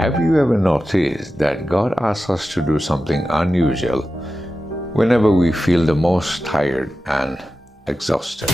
Have you ever noticed that God asks us to do something unusual whenever we feel the most tired and exhausted?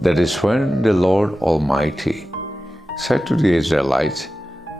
That is when the Lord Almighty said to the Israelites,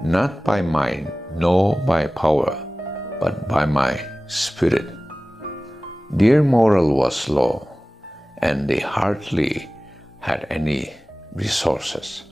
Not by might, nor by power, but by my Spirit. Their moral was low, and they hardly had any resources.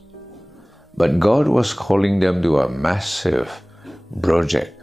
But God was calling them to a massive project,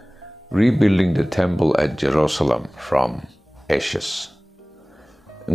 rebuilding the temple at Jerusalem from ashes.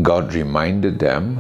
God reminded them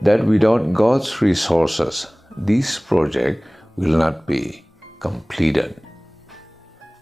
that without God's resources, this project will not be completed.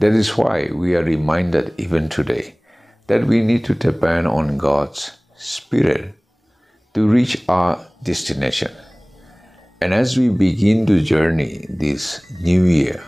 That is why we are reminded even today that we need to depend on God's Spirit to reach our destination. And as we begin to journey this new year,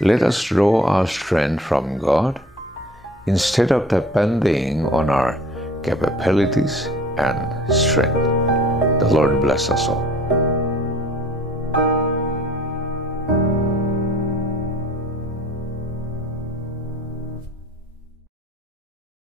let us draw our strength from God instead of depending on our capabilities and strength. The Lord bless us all.